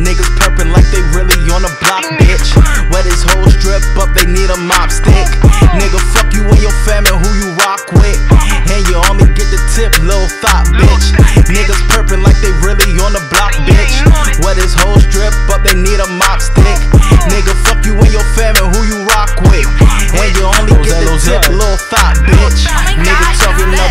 Niggas perpin' like they really on the block, bitch. Wet his whole strip up, they need a mop stick.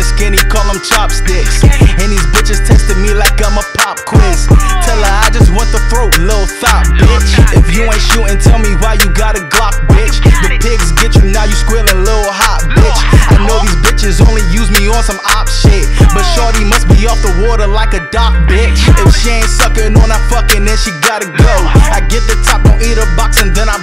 Pockets skinny, call them chopsticks. And these bitches texting me like I'm a pop quiz. Tell her I just want the throat, little thought, bitch. If you ain't shooting, tell me why you got a Glock, bitch. The pigs get you, now you squealing, little hot, bitch. I know these bitches only use me on some op shit. But Shorty must be off the water like a dock, bitch. If she ain't sucking on that fucking, then she gotta go. I get the top, don't eat a box, and then I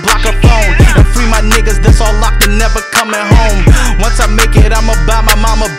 block her phone. And free my niggas that's all locked and never coming home. Once I make it, I'ma buy my mama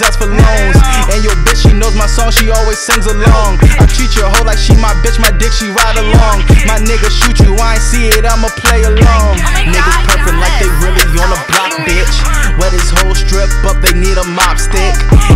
always ask for loans. And your bitch, she knows my song, she always sings along. I treat your hoe like she my bitch, my dick, she ride along. My nigga shoot you, I ain't see it, I'ma play along. Niggas perfect like they really on the block, bitch. Wet his whole strip up, they need a mop stick.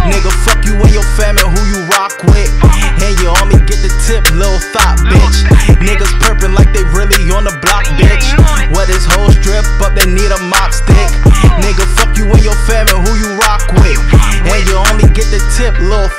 Nigga, fuck you and your family, who you rock with. And you only get the tip, little thought, bitch. Niggas perpin' like they really on the block, bitch. Wet his whole strip up, they need a mop stick.